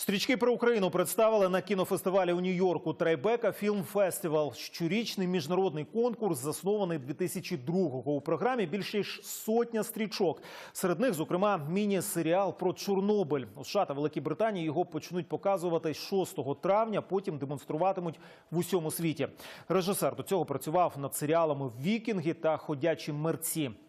Стрічки про Україну представили на кінофестивалі у Нью-Йорку Трайбека Фільм Фестивал. Щорічний міжнародний конкурс, заснований 2002-го. У програмі більше сотня стрічок. Серед них, зокрема, міні-серіал про Чорнобиль. У США та Великій Британії його почнуть показувати 6 травня, потім демонструватимуть в усьому світі. Режисер до цього працював над серіалами Вікінги та Ходячі мерці.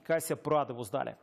Кася Прадивус далі.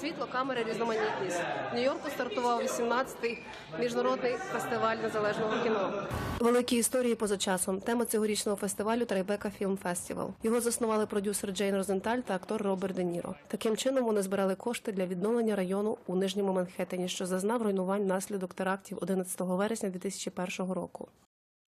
Світло, камери, різноманітність. В Нью-Йорку стартував 18-й міжнародний фестиваль незалежного кіно. Великі історії поза часом. Тема цьогорічного фестивалю Трайбека Фільм Фестивал. Його заснували продюсер Джейн Розенталь та актор Роберт Де Ніро. Таким чином вони збирали кошти для відновлення району у нижньому Манхеттені, що зазнав руйнувань внаслідок терактів 11 вересня 2001 року.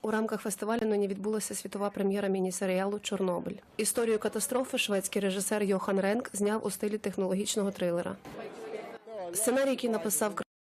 У рамках фестивалю нині відбулася світова прем'єра міні-серіалу Чорнобиль. Історію катастрофи шведський режисер Йохан Ренк зняв у стилі технологічного трилера. Сценарій, який написав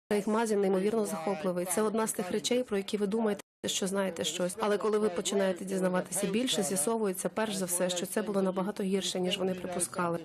Крейг Мазін, неймовірно захопливий. Це одна з тих речей, про які ви думаєте, що знаєте щось. Але коли ви починаєте дізнаватися більше, з'ясовується перш за все, що це було набагато гірше, ніж вони припускали.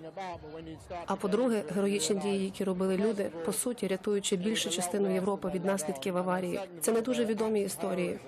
А по-друге, героїчні дії, які робили люди, по суті, рятуючи більшу частину Європи від наслідків аварії. Це не дуже відомі історії.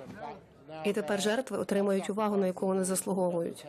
І тепер жертви отримують увагу, на яку вони заслуговують.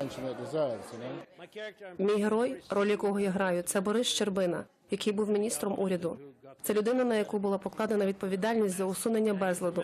Мій герой, роль якого я граю, це Борис Щербина, який був міністром уряду. Це людина, на яку була покладена відповідальність за усунення безладу.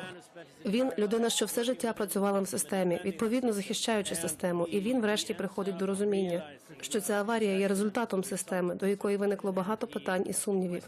Він людина, що все життя працювала в системі, відповідно захищаючи систему, і він, врешті, приходить до розуміння, що ця аварія є результатом системи, до якої виникло багато питань і сумнівів.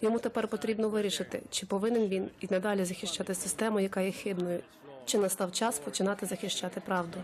Йому тепер потрібно вирішити, чи повинен він і надалі захищати систему, яка є хибною, чи настав час починати захищати правду.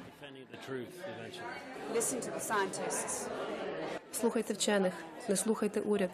Слухайте вчених, не слухайте уряд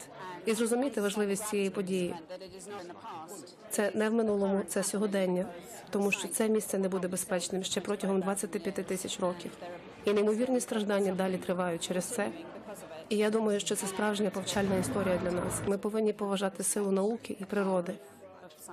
і зрозумійте важливість цієї події. Це не в минулому, це сьогодення, тому що це місце не буде безпечним ще протягом 25 тисяч років. І неймовірні страждання далі тривають через це. І я думаю, що це справжня повчальна історія для нас. Ми повинні поважати силу науки і природи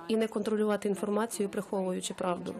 і не контролювати інформацію, приховуючи правду.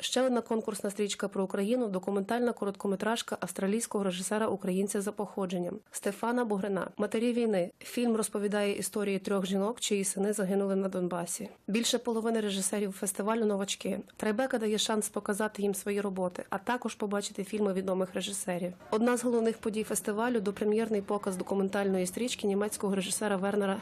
Ще одна конкурсна стрічка про Україну документальна короткометражка австралійського режисера українця за походженням Стефана Бугрина. Матері війни. Фільм розповідає історії трьох жінок, чиї сини загинули на Донбасі. Більше половини режисерів фестивалю новачки. Трайбека дає шанс показати їм свої роботи, а також побачити фільми відомих режисерів. Одна з головних подій фестивалю допрем'єрний показ документальної стрічки німецького режисера Вернера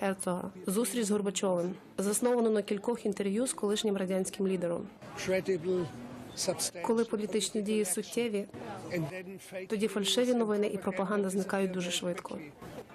Герцога Зустріч з Горбачовим, засновано на кількох інтерв'ю з колишнім радянським лідером. Коли політичні дії суттєві, тоді фальшиві новини і пропаганда зникають дуже швидко.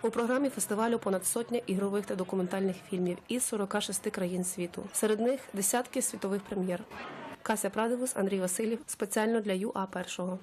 У програмі фестивалю понад сотня ігрових та документальних фільмів із 46 країн світу. Серед них десятки світових прем'єр. Кася Прадивус, Андрій Васильєв спеціально для ЮА першого.